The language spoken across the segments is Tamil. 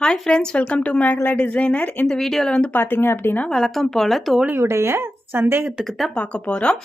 Hi friends welcome to Mekala designer இந்த வீடியோவில் வந்து பார்த்தீங்க அப்படின்னா வழக்கம் போல் தோழியுடைய சந்தேகத்துக்கு தான் பார்க்க போகிறோம்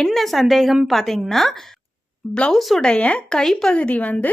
என்ன சந்தேகம் பார்த்தீங்கன்னா ப்ளவுஸுடைய கைப்பகுதி வந்து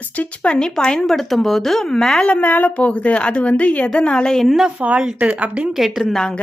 ஸ்டிச் பண்ணி பயன்படுத்தும் போது மேலே மேலே போகுது. அது வந்து எதனால் என்ன ஃபால்ட்டு அப்படின்னு கேட்டிருந்தாங்க.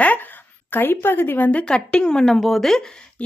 கைப்பகுதி வந்து கட்டிங் பண்ணும்போது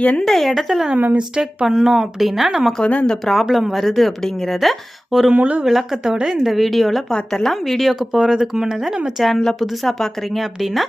எந்த இடத்துல நம்ம மிஸ்டேக் பண்ணோம் அப்படின்னா நமக்கு வந்து அந்த ப்ராப்ளம் வருது அப்படிங்கிறத ஒரு முழு விளக்கத்தோட இந்த வீடியோவில் பார்த்துடலாம். வீடியோக்கு போகிறதுக்கு முன்னே நம்ம சேனலை புதுசாக பார்க்குறீங்க அப்படின்னா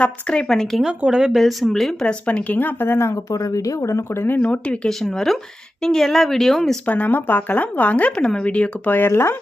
சப்ஸ்கிரைப் பண்ணிக்கிங்க. கூடவே பெல் சிம்பிளையும் ப்ரெஸ் பண்ணிக்கிங்க. அப்போ தான் நாங்கள் போடுற வீடியோ உடனுக்குடனே நோட்டிஃபிகேஷன் வரும். நீங்கள் எல்லா வீடியோவும் மிஸ் பண்ணாமல் பார்க்கலாம். வாங்க இப்போ நம்ம வீடியோவுக்கு போயிடலாம்.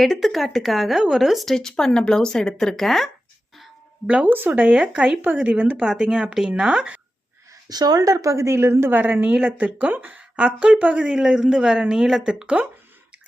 எடுத்துக்காட்டுக்காக ஒரு ஸ்டிச் பண்ண ப்ளவுஸ் எடுத்திருக்கேன். ப்ளவுஸுடைய கைப்பகுதி வந்து பார்த்தீங்க அப்படின்னா ஷோல்டர் பகுதியிலிருந்து வர நீளத்திற்கும் அக்குள் பகுதியிலிருந்து வர நீளத்திற்கும்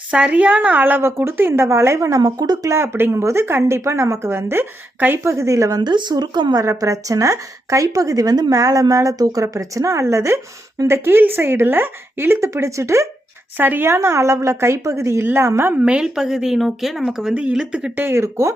சரியான அளவை கொடுத்து இந்த வளைவை நம்ம கொடுக்கல அப்படிங்கும்போது கண்டிப்பாக நமக்கு வந்து கைப்பகுதியில் வந்து சுருக்கம் வர்ற பிரச்சனை கைப்பகுதி வந்து மேலே மேலே தூக்குற பிரச்சனை அல்லது இந்த கீழ் சைடில் இழுத்து பிடிச்சிட்டு சரியான அளவில் கைப்பகுதி இல்லாமல் மேல் பகுதியை நோக்கியே நமக்கு வந்து இழுத்துக்கிட்டே இருக்கும்.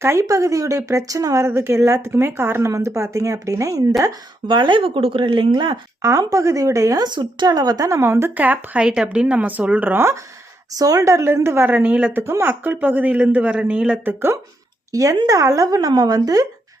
கைப்பகுதியுடைய பிரச்சனை வர்றதுக்கு எல்லாத்துக்குமே காரணம் வந்து பார்த்தீங்க அப்படின்னா இந்த வளைவு கொடுக்குறோம் இல்லைங்களா? ஆம் பகுதியுடைய சுற்றளவை தான் நம்ம வந்து கேப் ஹைட் அப்படின்னு நம்ம சொல்கிறோம் ஷோல்டர்லேருந்து வர நீளத்துக்கும் அக்குள் பகுதியிலேருந்து வர நீளத்துக்கும் எந்த அளவு நம்ம வந்து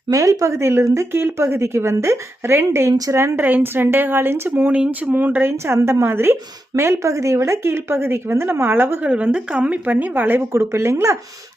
மேல் பகுதியிலிருந்து கீழ்ப்பகுதிக்கு வந்து ரெண்டு இன்ச் ரெண்டரை இன்ச் ரெண்டே கால் இன்ச் மூணு இன்ச் மூன்றரை இன்ச் அந்த மாதிரி மேல் பகுதியை விட கீழ்ப்பகுதிக்கு வந்து நம்ம அளவுகள் வந்து கம்மி பண்ணி வளைவு கொடுப்போம் இல்லைங்களா?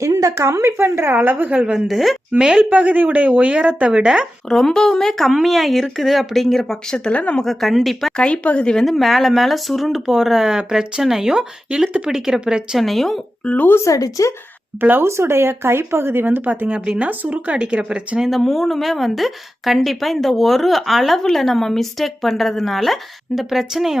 இந்த கம்மி பண்ணுற அளவுகள் வந்து மேல் பகுதியுடைய உயரத்தை விட ரொம்பவுமே கம்மியாக இருக்குது அப்படிங்கிற பட்சத்தில் நமக்கு கண்டிப்பாக கைப்பகுதி வந்து மேலே மேலே சுருண்டு போகிற பிரச்சனையும் இழுத்து பிடிக்கிற பிரச்சனையும் லூஸ் அடித்து ப்ளவுஸுடைய கைப்பகுதி வந்து பார்த்திங்க அப்படின்னா சுருக்கு அடிக்கிற பிரச்சனை. இந்த மூணுமே வந்து கண்டிப்பாக இந்த ஒரு அளவில் நம்ம மிஸ்டேக் பண்ணுறதுனால இந்த பிரச்சனையை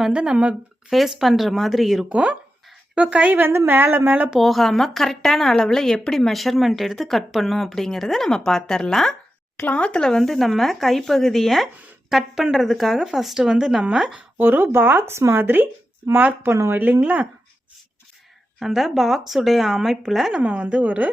வந்து நம்ம ஃபேஸ் பண்ணுற மாதிரி இருக்கும். இப்போ கை வந்து மேலே மேலே போகாமல் கரெக்டான அளவில் எப்படி மெஷர்மெண்ட் எடுத்து கட் பண்ணும் அப்படிங்கிறத நம்ம பார்த்துடலாம் கிளாத்தில் வந்து நம்ம கைப்பகுதியை கட் பண்ணுறதுக்காக ஃபஸ்ட்டு வந்து நம்ம ஒரு பாக்ஸ் மாதிரி மார்க் பண்ணுவோம் இல்லைங்களா? அந்த பாக்ஸுடைய அமைப்பில் நம்ம வந்து ஒரு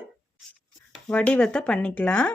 வடிவத்தை பண்ணிக்கலாம்.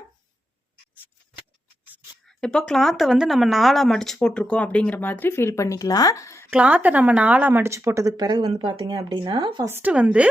இப்போ கிளாத்தை வந்து நம்ம நாலாக மடித்து போட்டிருக்கோம் அப்படிங்கிற மாதிரி ஃபீல் பண்ணிக்கலாம். கிளாத்தை நம்ம நாலாக மடித்து போட்டதுக்கு பிறகு வந்து பார்த்தீங்க அப்படின்னா ஃபஸ்ட்டு வந்து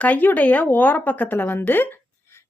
கையுடைய ஓரப்பக்கத்தில் வந்து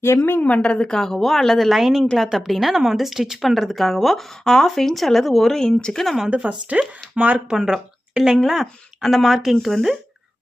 எம்மிங் பண்ணுறதுக்காகவோ அல்லது லைனிங் கிளாத் அப்படின்னா நம்ம வந்து ஸ்டிச் பண்ணுறதுக்காகவோ ஆஃப் இன்ச் அல்லது ஒரு இன்ச்சுக்கு நம்ம வந்து ஃபஸ்ட்டு மார்க் பண்ணுறோம் இல்லைங்களா? அந்த மார்க்கிங்க்கு வந்து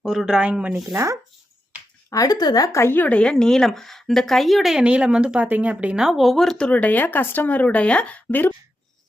ஒரு டிராயிங் பண்ணிக்கலாம். அடுத்ததாக கையுடைய நீளம். இந்த கையுடைய நீளம் வந்து பார்த்தீங்க அப்படின்னா ஒவ்வொருத்தருடைய கஸ்டமருடைய விரு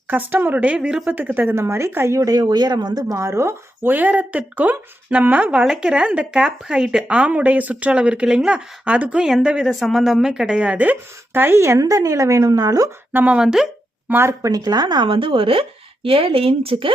கஸ்டமருடைய விருப்பத்துக்கு தகுந்த மாதிரி கையுடைய உயரம் வந்து மாறும். உயரத்திற்கும் நம்ம வளைக்கிற இந்த கேப் ஹைட்டு ஆமுடைய சுற்றளவு இருக்கு இல்லைங்களா? அதுக்கும் எந்த வித சம்மந்தமுமே கிடையாது. கை எந்த நீளம் வேணும்னாலும் நம்ம வந்து மார்க் பண்ணிக்கலாம். நான் வந்து ஒரு ஏழு இன்ச்சுக்கு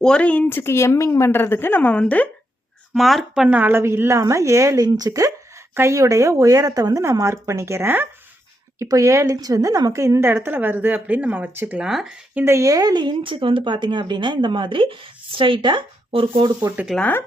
ஒரு இன்ச்சுக்கு எம்மிங் பண்ணுறதுக்கு நம்ம வந்து மார்க் பண்ண அளவு இல்லாமல் ஏழு இன்ச்சுக்கு கையுடைய உயரத்தை வந்து நான் மார்க் பண்ணிக்கிறேன். இப்போ ஏழு இன்ச் வந்து நமக்கு இந்த இடத்துல வருது அப்படின்னு நம்ம வச்சுக்கலாம். இந்த ஏழு இன்ச்சுக்கு வந்து பார்த்திங்க அப்படின்னா இந்த மாதிரி ஸ்ட்ரைட்டாக ஒரு கோடு போட்டுக்கலாம்.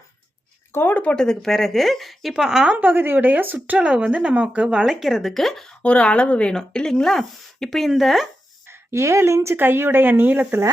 கோடு போட்டதுக்கு பிறகு இப்போ ஆம் பகுதியுடைய சுற்றளவு வந்து நமக்கு வளைக்கிறதுக்கு ஒரு அளவு வேணும். இல்லைங்களா? இப்போ இந்த ஏழு இன்ச்சு கையுடைய நீளத்தில்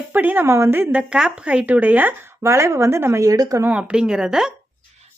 எப்படி நம்ம வந்து இந்த கேப் ஹைட்டுடைய வளைவை வந்து நம்ம எடுக்கணும் அப்படிங்கிறத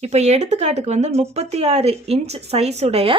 இப்போ எடுத்துக்காட்டுக்கு வந்து முப்பத்தி ஆறு இன்ச் சைஸுடைய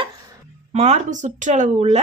மார்பு சுற்றளவு உள்ள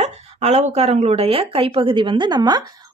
அளவுக்காரங்களுடைய கைப்பகுதி வந்து நம்ம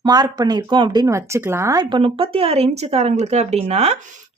மார்க் பண்ணியிருக்கோம் அப்படின்னு வச்சுக்கலாம். இப்போ முப்பத்தி ஆறு இன்ச்சுக்காரங்களுக்கு அப்படின்னா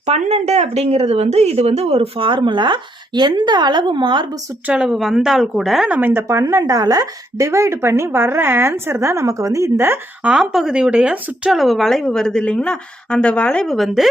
பன்னெண்டு அப்படிங்கிறது வந்து இது வந்து ஒரு ஃபார்முலா எந்த அளவு மார்பு சுற்றளவு வந்தால் கூட நம்ம இந்த பன்னெண்டால் டிவைடு பண்ணி வர்ற ஆன்சர் தான் நமக்கு வந்து இந்த ஆம்பகுதியுடைய சுற்றளவு வளைவு வருது இல்லைங்களா? அந்த வளைவு வந்து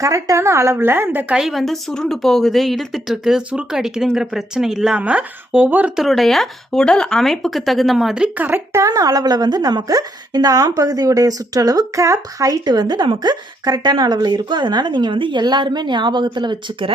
கரெக்டான அளவில் இந்த கை வந்து சுருண்டு போகுது இழுத்துட்ருக்கு சுருக்கு அடிக்குதுங்கிற பிரச்சனை இல்லாமல் ஒவ்வொருத்தருடைய உடல் அமைப்புக்கு தகுந்த மாதிரி கரெக்டான அளவில் வந்து நமக்கு இந்த ஆம் பகுதியுடைய சுற்றளவு கேப் ஹைட்டு வந்து நமக்கு கரெக்டான அளவில் இருக்கும். அதனால் நீங்கள் வந்து எல்லாருமே ஞாபகத்தில் வச்சுக்கிற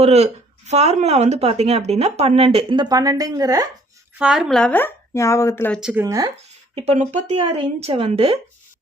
ஒரு ஃபார்முலா வந்து பார்த்தீங்க அப்படின்னா பன்னெண்டு. இந்த பன்னெண்டுங்கிற ஃபார்முலாவை ஞாபகத்தில் வச்சுக்கோங்க. இப்போ முப்பத்தி ஆறு இன்ச்சை வந்து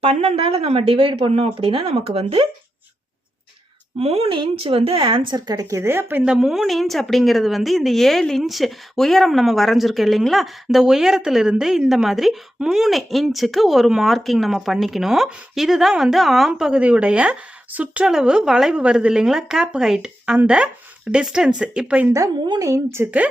பன்னெண்டால் நம்ம டிவைட் பண்ணோம் அப்படின்னா நமக்கு வந்து மூணு இன்ச் வந்து ஆன்சர் கிடைக்கிது. அப்போ இந்த மூணு இன்ச் அப்படிங்கிறது வந்து இந்த ஏழு இன்ச் உயரம் நம்ம வரைஞ்சிருக்கோம் இல்லைங்களா? இந்த உயரத்திலிருந்து இந்த மாதிரி மூணு இன்ச்சுக்கு ஒரு மார்க்கிங் நம்ம பண்ணிக்கணும். இதுதான் வந்து ஆம் பகுதியுடைய சுற்றளவு வளைவு வருது இல்லைங்களா? கேப் ஹைட் அந்த டிஸ்டன்ஸ் இப்போ இந்த மூணு இன்ச்சுக்கு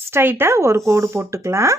ஸ்ட்ரைட்டாக ஒரு கோடு போட்டுக்கலாம்.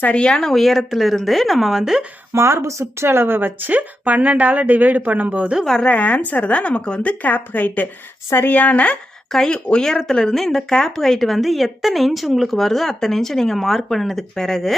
சரியான உயரத்திலிருந்து நம்ம வந்து மார்பு சுற்றளவை வச்சு பன்னெண்டால் டிவைடு பண்ணும்போது வர்ற ஆன்சர் தான் நமக்கு வந்து கேப் ஹைட்டு சரியான கை உயரத்திலிருந்து இந்த கேப் ஹைட்டு வந்து எத்தனை இன்ச் உங்களுக்கு வருதோ அத்தனை இன்ச்சு நீங்கள் மார்க் பண்ணினதுக்கு பிறகு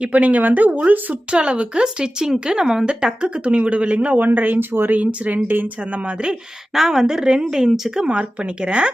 இப்போ நீங்கள் வந்து உள் சுற்றளவுக்கு ஸ்டிச்சிங்க்கு நம்ம வந்து டக்குக்கு துணி விடுவோம் இல்லைங்களா? ஒன்றரை இன்ச் ஒரு இன்ச் ரெண்டு இன்ச் அந்த மாதிரி. நான் வந்து ரெண்டு இன்ச்சுக்கு மார்க் பண்ணிக்கிறேன்.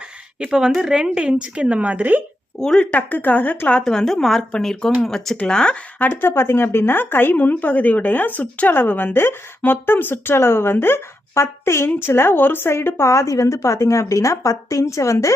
இப்போ வந்து ரெண்டு இன்ச்சுக்கு இந்த மாதிரி உள் டக்குக்காக கிளாத் வந்து மார்க் பண்ணியிருக்கோம் வச்சுக்கலாம். அடுத்து பார்த்தீங்க அப்படின்னா கை முன்பகுதியுடைய சுற்றளவு வந்து மொத்தம் சுற்றளவு வந்து பத்து இன்ச்சில் ஒரு சைடு பாதி வந்து பார்த்தீங்க அப்படின்னா பத்து இன்ச்சை வந்து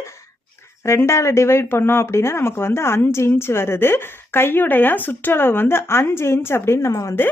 ரெண்டால் டிவைட் பண்ணோம் அப்படின்னா நமக்கு வந்து அஞ்சு இன்ச் வருது. கையுடைய சுற்றளவு வந்து அஞ்சு இன்ச் அப்படின்னு நம்ம வந்து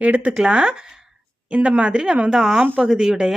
எடுத்துக்கலாம். இந்த மாதிரி நம்ம வந்து ஆம் பகுதியுடைய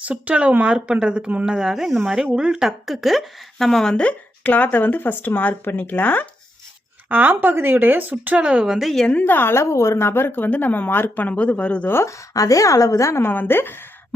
சுற்றளவு மார்க் பண்ணுறதுக்கு முன்னதாக இந்த மாதிரி உள் டக்குக்கு நம்ம வந்து கிளாத்தை வந்து ஃபஸ்ட்டு மார்க் பண்ணிக்கலாம். ஆம் பகுதியுடைய சுற்றளவு வந்து எந்த அளவு ஒரு நபருக்கு வந்து நம்ம மார்க் பண்ணும்போது வருதோ அதே அளவு தான் நம்ம வந்து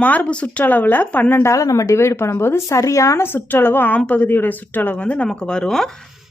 மார்பு சுற்றளவில் பன்னெண்டால் நம்ம டிவைட் பண்ணும்போது சரியான சுற்றளவு ஆம் பகுதியுடைய சுற்றளவு வந்து நமக்கு வரும்.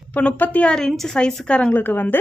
இப்போ முப்பத்தி ஆறு இன்ச்சு சைஸுக்காரங்களுக்கு வந்து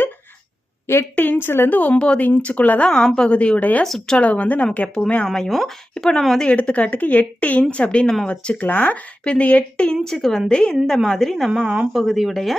எட்டு இன்ச்சுலேருந்து ஒம்பது இன்ச்சுக்குள்ளே தான் ஆம் பகுதியுடைய சுற்றளவு வந்து நமக்கு எப்போவுமே அமையும். இப்போ நம்ம வந்து எடுத்துக்காட்டுக்கு எட்டு இன்ச் அப்படின்னு நம்ம வச்சுக்கலாம். இப்போ இந்த எட்டு இன்ச்சுக்கு வந்து இந்த மாதிரி நம்ம ஆம் பகுதியுடைய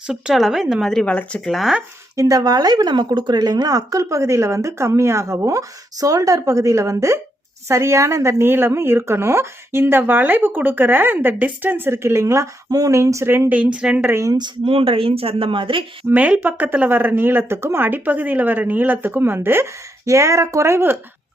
சுற்றளவை இந்த மாதிரி வளைச்சிக்கலாம் இந்த வளைவு நம்ம கொடுக்குறோம் இல்லைங்களா? அக்கல் பகுதியில் வந்து கம்மியாகவும் ஷோல்டர் பகுதியில் வந்து சரியான இந்த நீளமும் இருக்கணும். இந்த வளைவு கொடுக்குற இந்த டிஸ்டன்ஸ் இருக்கு இல்லைங்களா? மூணு இன்ச் ரெண்டு இன்ச் ரெண்டரை இன்ச் மூன்றரை இன்ச் அந்த மாதிரி மேல் பக்கத்தில் வர்ற நீளத்துக்கும் அடிப்பகுதியில் வர்ற நீளத்துக்கும் வந்து ஏற குறைவு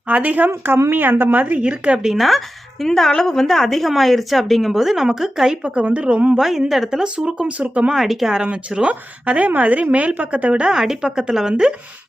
அதிகம் கம்மி அந்த மாதிரி இருக்குது அப்படின்னா இந்த அளவு வந்து அதிகமாயிருச்சு அப்படிங்கும்போது நமக்கு கைப்பக்கம் வந்து ரொம்ப இந்த இடத்துல சுருக்கம் சுருக்கமாக அடிக்க ஆரம்பிச்சிரும். அதே மாதிரி மேல் பக்கத்தை விட அடிப்பக்கத்தில் வந்து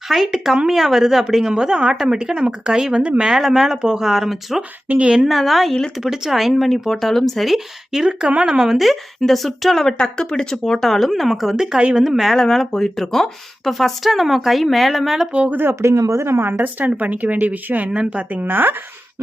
ஹைட்டு கம்மியாக வருது அப்படிங்கும்போது ஆட்டோமேட்டிக்காக நமக்கு கை வந்து மேலே மேலே போக ஆரம்பிச்சிரும். நீங்கள் என்ன தான் இழுத்து பிடிச்சி அயன் பண்ணி போட்டாலும் சரி இறுக்கமாக நம்ம வந்து இந்த சுற்றளவை டக்கு பிடிச்சி போட்டாலும் நமக்கு வந்து கை வந்து மேலே மேலே போயிட்டுருக்கோம் இப்போ ஃபஸ்ட்டாக நம்ம கை மேலே மேலே போகுது அப்படிங்கும்போது நம்ம அண்டர்ஸ்டாண்ட் பண்ணிக்க வேண்டிய விஷயம் என்னன்னு பார்த்தீங்கன்னா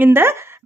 இந்த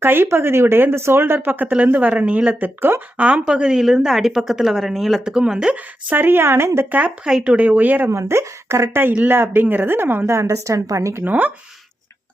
கைப்பகுதியுடைய இந்த ஷோல்டர் பக்கத்துலேருந்து வர நீளத்திற்கும் ஆம் பகுதியிலிருந்து அடிப்பக்கத்தில் வர நீளத்துக்கும் வந்து சரியான இந்த கேப் ஹைட்டுடைய உயரம் வந்து கரெக்டாக இல்லை அப்படிங்கிறது நம்ம வந்து அண்டர்ஸ்டாண்ட் பண்ணிக்கணும்.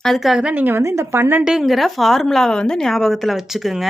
அதுக்காக தான் நீங்கள் வந்து இந்த பன்னெண்டுங்கிற ஃபார்முலாவை வந்து ஞாபகத்தில் வச்சுக்கோங்க.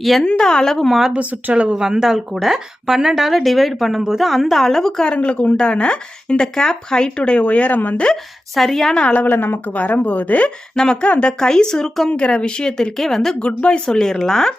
எந்த அளவு மார்பு சுற்றளவு வந்தால் கூட பன்னெண்டால் டிவைட் பண்ணும்போது அந்த அளவுக்காரங்களுக்கு உண்டான இந்த கேப் ஹைட்டுடைய உயரம் வந்து சரியான அளவில் நமக்கு வரும்போது நமக்கு அந்த கை சுருக்கம்ங்கிற விஷயத்திற்கே வந்து குட் பை சொல்லிடலாம்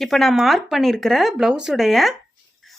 இப்போ நான் மார்க் பண்ணியிருக்கிற ப்ளவுஸுடைய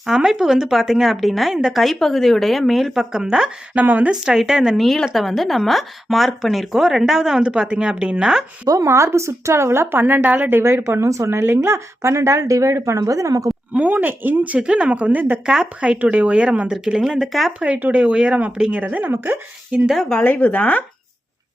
அமைப்பு வந்து பார்த்தீங்க அப்படின்னா இந்த கைப்பகுதியுடைய மேல் பக்கம் தான் நம்ம வந்து ஸ்ட்ரைட்டாக இந்த நீளத்தை வந்து நம்ம மார்க் பண்ணியிருக்கோம் ரெண்டாவதாக வந்து பார்த்தீங்க அப்படின்னா இப்போது மார்பு சுற்றளவில் பன்னெண்டால் டிவைட் பண்ணுன்னு சொன்னேன் இல்லைங்களா? பன்னெண்டால் டிவைடு பண்ணும்போது நமக்கு மூணு இன்ச்சுக்கு நமக்கு வந்து இந்த கேப் ஹைட்டுடைய உயரம் வந்திருக்கு இல்லைங்களா? இந்த கேப் ஹைட்டுடைய உயரம் அப்படிங்கிறது நமக்கு இந்த வளைவு தான்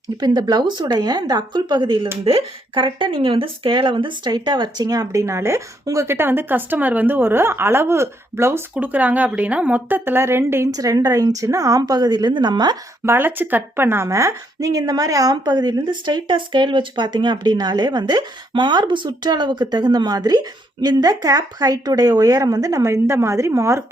இப்போ இந்த ப்ளவுஸுடைய இந்த அக்குள் பகுதியிலேருந்து கரெக்டாக நீங்கள் வந்து ஸ்கேலை வந்து ஸ்ட்ரைட்டாக வச்சிங்க அப்படின்னாலே உங்ககிட்ட வந்து கஸ்டமர் வந்து ஒரு அளவு ப்ளவுஸ் கொடுக்குறாங்க அப்படின்னா மொத்தத்தில் ரெண்டு இன்ச் ரெண்டரை இன்ச்சுன்னு ஆம் பகுதியிலேருந்து நம்ம வளைச்சி கட் பண்ணாமல் நீங்கள் இந்த மாதிரி ஆம் பகுதியிலேருந்து ஸ்ட்ரைட்டாக ஸ்கேல் வச்சு பார்த்தீங்க அப்படின்னாலே வந்து மார்பு சுற்றளவுக்கு தகுந்த மாதிரி இந்த கேப் ஹைட்டுடைய உயரம் வந்து நம்ம இந்த மாதிரி மார்க்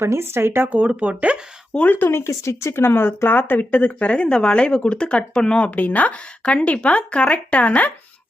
பண்ணி ஸ்ட்ரைட்டாக கோடு போட்டு உள் துணிக்கு ஸ்டிச்சுக்கு நம்ம கிளாத்தை விட்டதுக்கு பிறகு இந்த வளைவை கொடுத்து கட் பண்ணோம் அப்படின்னா கண்டிப்பாக கரெக்டான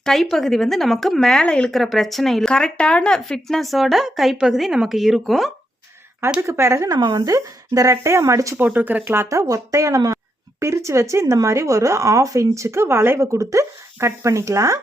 கைப்பகுதி வந்து நமக்கு மேலே இழுக்கிற பிரச்சனை இல்லை. கரெக்டான ஃபிட்னஸோட கைப்பகுதி நமக்கு இருக்கும். அதுக்கு பிறகு நம்ம வந்து இந்த ரெட்டையாக மடித்து போட்டிருக்கிற கிளாத்தை ஒத்தையாக நம்ம பிரித்து வச்சு இந்த மாதிரி ஒரு ஆஃப் இன்ச்சுக்கு வளைவை கொடுத்து கட் பண்ணிக்கலாம்.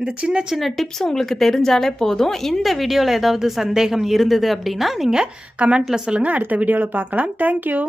இந்த சின்ன சின்ன டிப்ஸ் உங்களுக்கு தெரிஞ்சாலே போதும். இந்த வீடியோவில் ஏதாவது சந்தேகம் இருந்தது அப்படின்னா நீங்கள் கமெண்ட்டில் சொல்லுங்கள் அடுத்த வீடியோவில் பார்க்கலாம். தேங்க்யூ